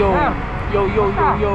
Yo. Yo, yo, yo, yo.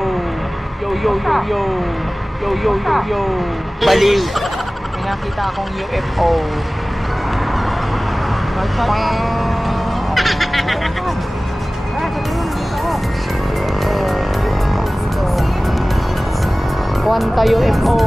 Yo, yo, yo, yo. Yo, yo, yo, yo. Baliw. May nakita akong UFO. Kwanta UFO.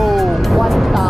Kwanta.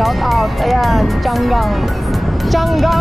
Shout out. Ayan, Changgang. Changgang?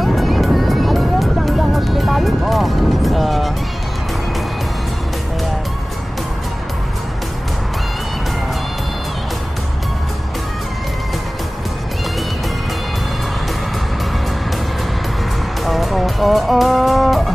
Oo, oo, oo, oo.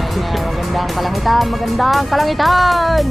Ayan, magandang kalangitan, magandang kalangitan!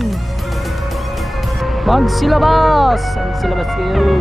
Magsilabas! Magsilabas kayo!